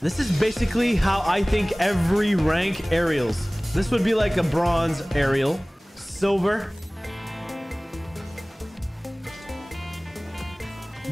This is basically how I think every rank aerials. This would be like a bronze aerial. Silver.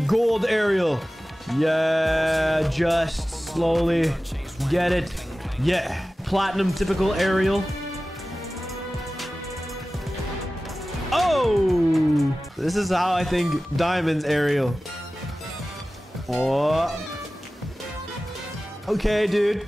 Gold aerial. Yeah, just slowly get it. Yeah. Platinum typical aerial. Oh! This is how I think diamonds aerial. Oh. Okay, dude.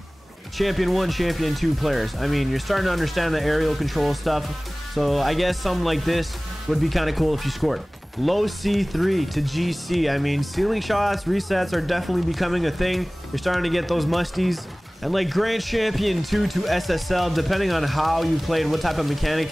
Champion one, champion two players. I mean, you're starting to understand the aerial control stuff. So I guess something like this would be kind of cool if you scored. Low C3 to GC. I mean, ceiling shots, resets are definitely becoming a thing. You're starting to get those musties. And like Grand Champion 2 to SSL, depending on how you played, what type of mechanic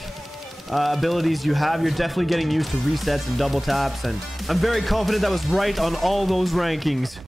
uh, abilities you have, you're definitely getting used to resets and double taps. And I'm very confident that was right on all those rankings.